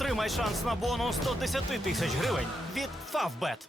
Отримай шанс на бонус 110 тисяч гривень від Favbet.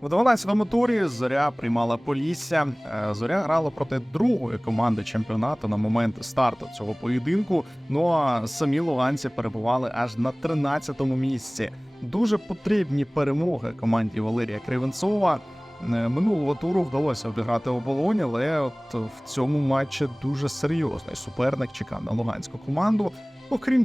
В 12-му турі зоря приймала Полісся. Е, Зоря грала проти другої команди чемпіонату на момент старту цього поєдинку. Ну а самі луганці перебували аж на 13-му місці. Дуже потрібні перемоги команді Валерія Кривенцова. Е, Минулого туру вдалося обіграти оболонь, але от в цьому матчі дуже серйозний суперник чекав на луганську команду. Окрім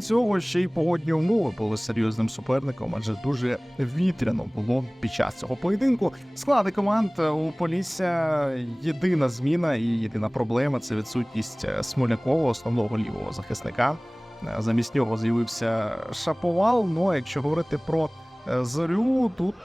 цього, ще й погодні умови були серйозним суперником, адже дуже вітряно було під час цього поєдинку. Склади команд у Полісся єдина зміна і єдина проблема це відсутність е, Смолякова, основного лівого захисника. Е, Замість нього з'явився Шаповал. Ну а якщо говорити про е, зорю, тут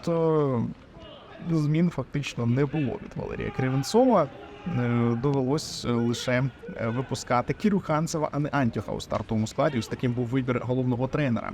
змін фактично не було від Валерія Кривенцова. Е, Довелось е, лише е, випускати Кірю Ханцева, а не Антюха у стартовому складі. Ось таким був вибір головного тренера.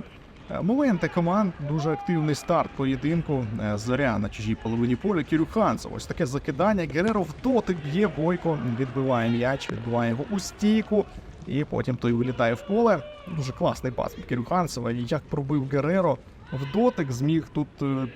Моменти команд дуже активний старт поєдинку. Зоря на чужій половині поля. Кірю. Ось таке закидання. Гереро в дотик б'є бойко, відбиває м'яч, відбиває його у стійку. І потім той вилітає в поле. Дуже класний пас від Кірю. Як пробив Гереро в дотик, зміг тут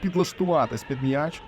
підлаштуватись під м'яч.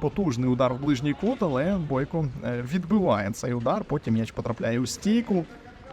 Потужний удар в ближній кут, але Бойко е, відбиває цей удар. Потім м'яч потрапляє у стійку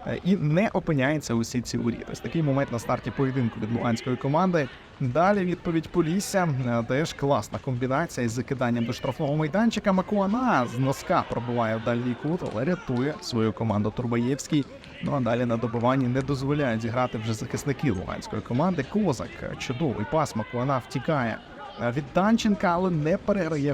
е, і не опиняється у сітці воріт. Ось такий момент на старті поєдинку від луганської команди. Далі відповідь Полісся. Е, Теж класна комбінація із закиданням до штрафного майданчика. Макуана з носка пробиває в дальній кут, але рятує свою команду Турбаєвський. Ну а далі на добиванні не дозволяють зіграти вже захисники луганської команди. Козак чудовий пас Макуана втікає від Данченка, але не переграє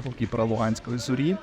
голкіпера Луганської зорі. Е,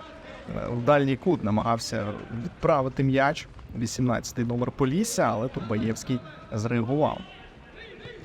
В дальній кут намагався відправити м'яч. 18-й номер Полісся, але Турбаєвський зреагував.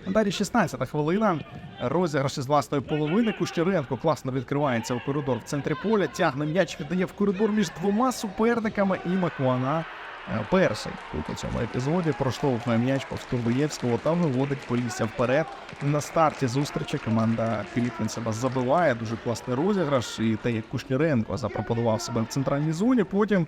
Далі 16-та хвилина. Розіграш із власної половини. Кущеренко класно відкривається у коридор в центрі поля. Тягне м'яч, віддає в коридор між двома суперниками і Макуана. Е, Перший тут у цьому епізоді проштовхує м'яч повз Турбоєвського та виводить Полісся вперед. На старті зустрічі команда Квітвінцева забиває дуже класний розіграш. І те, як Кушніренко запропонував себе в центральній зоні. Потім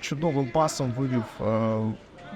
чудовим пасом вивів е,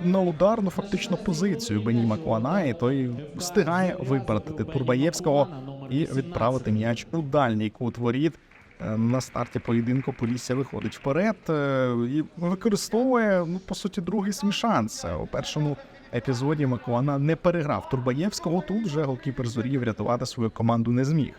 на ударну фактично позицію Бені Макуана, і той встигає випередити Турбаєвського і відправити м'яч у дальній кут воріт. Е, На старті поєдинку Полісся виходить вперед е, і використовує ну по суті другий свій шанс. У першому епізоді Макуана не переграв Турбаєвського. Тут вже голкіпер зорів врятувати свою команду не зміг.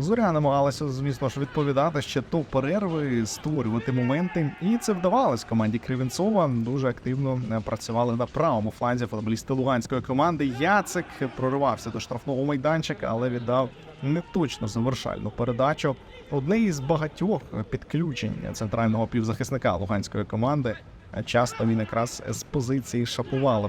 Зоря намагалася, звісно ж, відповідати ще до перерви, створювати моменти, і це вдавалось команді Кривенцова. Дуже активно е, працювали на правому фланзі футболісти луганської команди. Яцик проривався до штрафного майданчика, але віддав неточно завершальну передачу. Одне із багатьох підключень центрального півзахисника луганської команди. Часто він якраз з позиції шапувала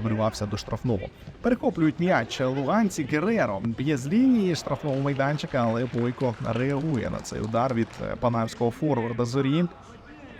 вривався до штрафного. Перехоплюють м'яч луганці Гереро б'є з лінії штрафного майданчика, але Бойко реагує на цей удар від е, панамського форварда зорі.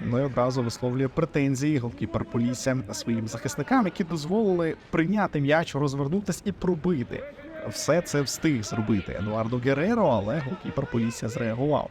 Ну і одразу висловлює претензії голкіпер Полісся своїм захисникам, які дозволили прийняти м'яч, розвернутись і пробити. Все це встиг зробити Едуардо Гереро, але голкіпер Полісся зреагував.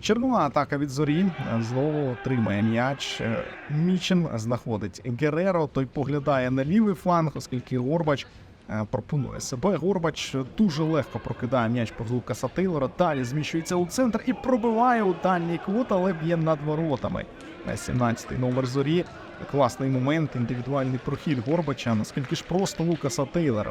Чергова атака від зорі знову отримає м'яч. Е, Мічин знаходить Гереро. Той поглядає на лівий фланг, оскільки Горбач е, пропонує себе. Горбач дуже легко прокидає м'яч повз Лукаса Тейлора. Далі зміщується у центр і пробиває у дальній кут, але б'є над воротами. 17-й номер зорі. Класний момент, індивідуальний прохід Горбача. Наскільки ж просто Лукаса Тейлора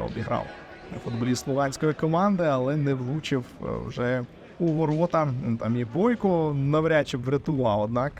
обіграв футболіст луганської команди, але не влучив е, вже у ворота. Там і Бойко навряд чи б врятував, однак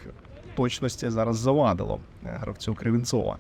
точності зараз завадило е, гравцю Кривінцова.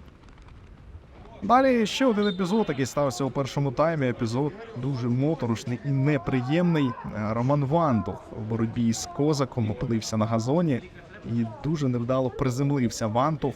Далі ще один епізод, який стався у першому таймі. Епізод дуже моторошний і неприємний. Е, Роман Вантух в боротьбі з козаком опинився на газоні і дуже невдало приземлився Вантух.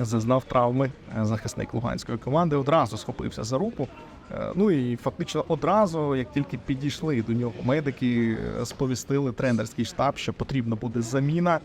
Зазнав травми е, захисник луганської команди. Одразу схопився за руку. Е, Ну і фактично одразу, як тільки підійшли до нього медики, е, сповістили тренерський штаб, що потрібна буде заміна.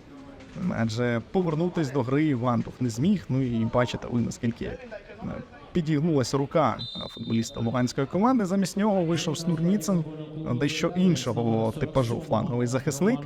Адже повернутись до гри Вантух не зміг. Ну і бачите, ви наскільки е, підігнулася рука футболіста луганської команди. Замість нього вийшов Снурніцин, дещо іншого типажу фланговий захисник.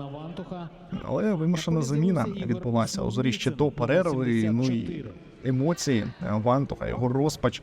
Але вимушена заміна відбулася у зорі ще до перерви. Ну і емоції Вантуха, його розпач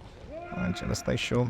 через те, що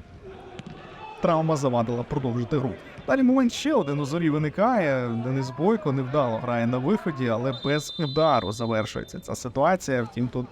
травма завадила продовжити гру. Далі момент ще один у зорі виникає. Денис Бойко невдало грає на виході, але без удару завершується ця ситуація. Втім, тут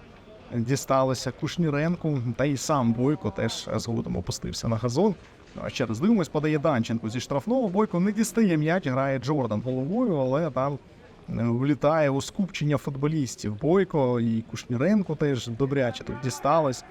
дісталося Кушніренку, та й сам Бойко теж згодом опустився на газон. Ну, а ще раз дивимось, подає Данченко зі штрафного. Бойко не дістає м'яч, грає Джордан головою, але там влітає у скупчення футболістів. Бойко і Кушніренко теж добряче тут дісталось.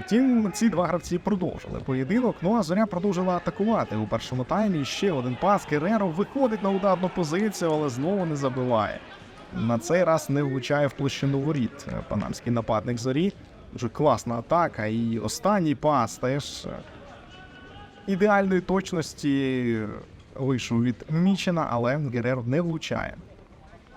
Втім, ці два гравці продовжили поєдинок. Ну а зоря продовжила атакувати у першому таймі. Ще один пас. Кереро виходить на ударну позицію, але знову не забиває. На цей раз не влучає в площину воріт. е, Панамський нападник зорі. Дуже класна атака. І останній пас теж е, ідеальної точності вийшов від Мічена, але Гереро не влучає.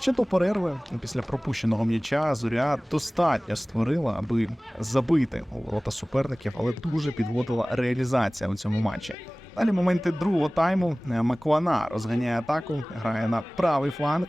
Ще до перерви після пропущеного м'яча зоря достатньо створила, аби забити у ворота суперників, але дуже підводила реалізація у цьому матчі. Далі моменти другого тайму Макуана розганяє атаку, грає на правий фланг.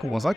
Козак.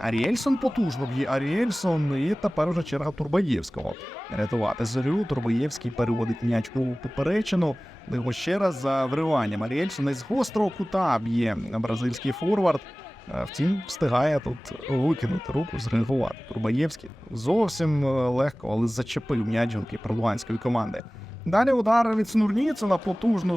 Аріельсон потужно б'є Аріельсон, і тепер уже черга Турбаєвського. Рятувати зорю. Турбаєвський переводить м'яч у поперечину. Його ще раз за вриванням Аріельсона з гострого кута б'є бразильський форвард. Е, Втім, встигає тут викинути руку, зреагувати. Турбаєвський зовсім е, легко, але зачепив м'яч голкіпер луганської команди. Далі удар від Снурніцина потужно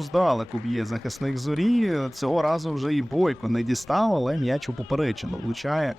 здалеку б'є захисник зорі. Цього разу вже і бойко не дістав, але м'яч у поперечину влучає.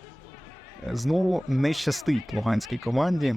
Е, Знову не щастить луганській команді.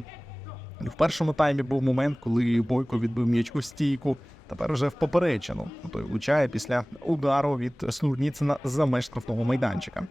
В першому таймі був момент, коли Бойко відбив м'яч у стійку. Тепер вже в поперечину. Той влучає після удару від Снурніцина за меж штрафного майданчика.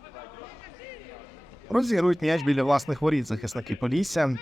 Розігрують м'яч біля власних воріт захисники Полісся.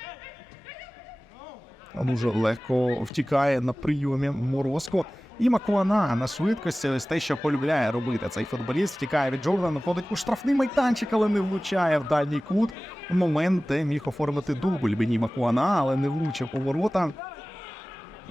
Дуже легко втікає на прийомі Морозко. І Макуана на швидкості, ось те, що полюбляє робити цей футболіст, втікає від Джордана, ходить у штрафний майданчик, але не влучає в дальній кут. Момент, де міг оформити дубль Бені Макуана, але не влучив у ворота.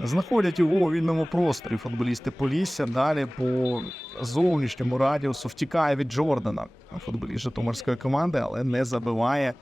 Знаходять його у вільному просторі футболісти Полісся. Далі по зовнішньому радіусу втікає від Джордана. Футболіст Житомирської команди, але не забиває.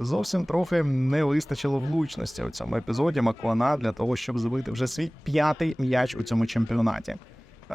Зовсім трохи не вистачило влучності у цьому епізоді Макуана для того, щоб забити вже свій п'ятий м'яч у цьому чемпіонаті.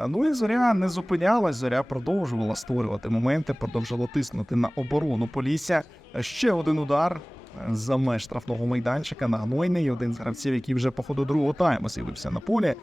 Ну і зоря не зупинялась, зоря продовжувала створювати моменти, продовжувала тиснути на оборону Полісся. Ще один удар за меж штрафного майданчика на гнойний. Один з гравців, який вже по ходу другого тайму з'явився на полі.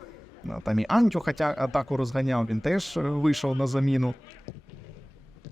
Там і Антю, хоча атаку розганяв, він теж е, вийшов на заміну.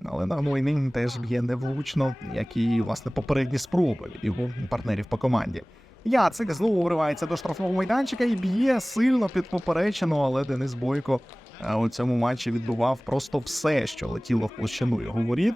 Але на гнойний теж б'є невлучно, як і власне попередні спроби від його партнерів по команді. Яцик знову вривається до штрафного майданчика і б'є сильно під поперечину, але Денис Бойко е, у цьому матчі відбував просто все, що летіло в площину його воріт.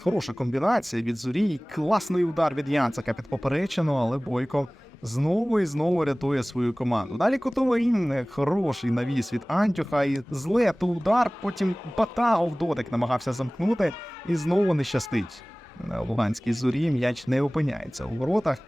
Хороша комбінація від зорі, класний удар від Яцика під поперечину, але Бойко знову і знову рятує свою команду. Далі котовий хороший навіс від Антюха і зле то удар. Потім Батагов дотик намагався замкнути і знову не щастить. Луганській зорі м'яч не опиняється у воротах.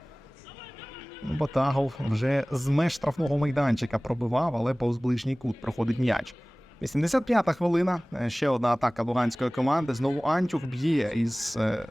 Батагов вже з меж штрафного майданчика пробивав, але повз ближній кут проходить м'яч. 85-та хвилина. е, Ще одна атака луганської команди. Знову Антюх б'є із е,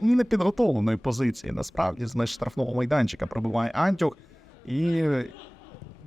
непідготовленої позиції. Насправді, з меж штрафного майданчика пробиває Антюх і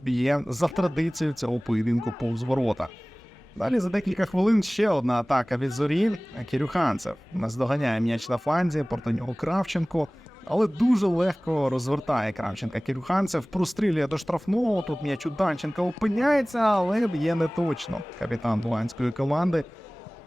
б'є за традицією цього поєдинку повз ворота. Далі за декілька хвилин ще одна атака від зорі. Кірюханцев наздоганяє м'яч на фланзі, проти нього Кравченко. Але дуже легко розвертає Кравченка Кірюханцев, прострілює до штрафного. Тут м'яч у Данченка опиняється, але б'є не точно. Капітан луганської команди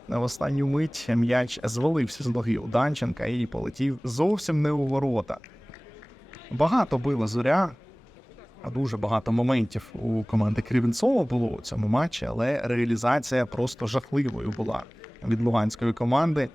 в останню мить м'яч звалився з ноги у Данченка і полетів зовсім не у ворота. Багато била зоря. Дуже багато моментів у команди Кривенцова було у цьому матчі, але реалізація просто жахливою була від луганської команди.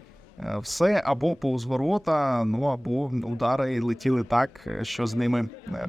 Е, Все або повз ворота, ну або удари летіли так, е, що з ними е,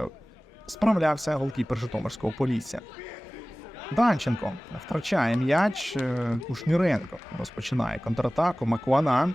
справлявся голкіпер Житомирського Полісся. Данченко втрачає м'яч. Кушніренко розпочинає контратаку. Макуана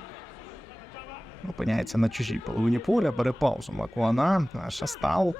опиняється на чужій половині поля, бере паузу. Макуана, Шастал.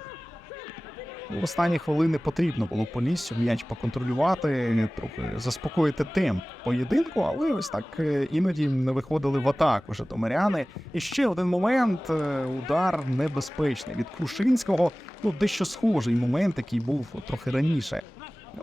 В останні хвилини потрібно було Поліссю м'яч поконтролювати, трохи заспокоїти темп поєдинку, але ось так е, іноді не виходили в атаку житомиряни. І ще один момент: е, удар небезпечний від Крушинського. Ну, дещо схожий момент, який був трохи раніше.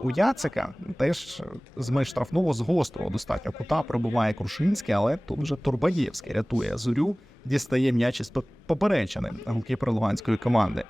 У Яцика теж з меж штрафного з гострого достатньо кута пробиває Крушинський, але тут вже Турбаєвський рятує зорю, дістає м'яч із поперечини голкіпер луганської команди.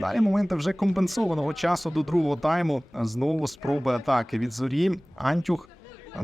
Далі моменти вже компенсованого часу до другого тайму. Знову спроби атаки від зорі. Антюх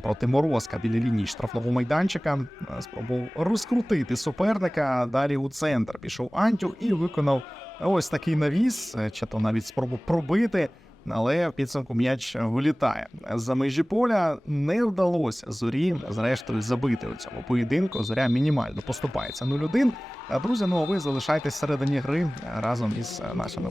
проти Морозка біля лінії штрафного майданчика. Спробував розкрутити суперника. Далі у центр пішов Антюх і виконав ось такий навіс, чи то навіть спробу пробити. Але в підсумку м'яч вилітає за межі поля. Не вдалося зорі зрештою забити у цьому поєдинку. Зоря мінімально поступається 0-1. А, Друзі, ну а ви залишайтесь всередині гри разом із нашими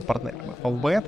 партнерами. Фавбет.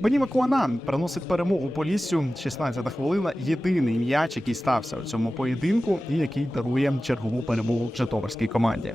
Беніма Куанан приносить перемогу Поліссю. 16-та хвилина. Єдиний м'яч, який стався у цьому поєдинку, і який дарує чергову перемогу Житомирській команді.